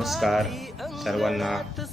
नमस्कार सर्वांना.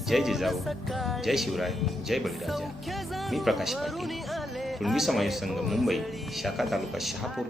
जय जिजाऊ. जय शिवराय. जय बळीराजा. मी प्रकाश पाटील. कुणबी समाज संघ मुंबई शाखा तालुका शहापूर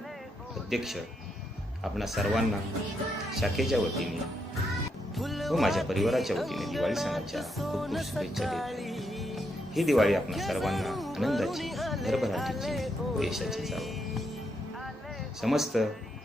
अध्यक्ष. आपणा सर्वांना शाखेच्या वतीने व माझ्या परिवाराच्या वतीने दिवाळी सणाच्या खूप खूप शुभेच्छा देत. ही दिवाळी आपणा सर्वांना आनंदाची भरभराटीची व यशाची जावं. समस्त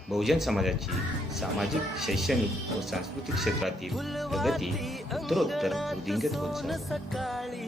बहुजन समाजाची सामाजिक शैक्षणिक व सांस्कृतिक क्षेत्रातील प्रगती उत्तरोत्तर वृद्धिंगत होत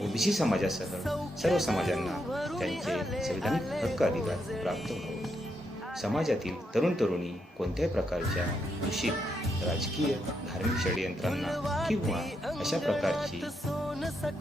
ओबीसी समाजासह सर्व समाजांना त्यांचे संविधानिक हक्क अधिकार प्राप्त व्हावेत समाजातील तरुण तरुणी कोणत्याही प्रकारच्या दूषित राजकीय धार्मिक षडयंत्रांना किंवा अशा प्रकारची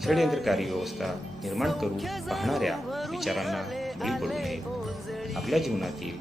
षडयंत्रकारी व्यवस्था निर्माण करू पाहणाऱ्या विचारांना बळी पडू नये. आपल्या जीवनातील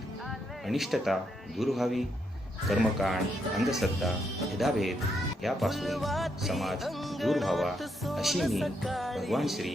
अनिष्टता दूर व्हावी. कर्मकांड अंधश्रद्धा भेदाभेद यापासून समाज दूर व्हावा अशी मी भगवान श्री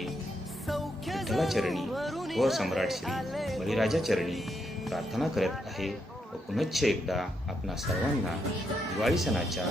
विठ्ठलाचरणी व सम्राट श्री बळीराजाचरणी प्रार्थना करत आहे व पुनश्च एकदा आपणा सर्वांना दिवाळी सणाच्या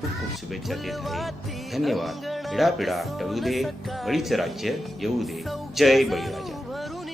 खूप खूप शुभेच्छा देत आहे. धन्यवाद. पिढा पिढा टळू दे. बळीचं राज्य येऊ दे. जय बळीराजा.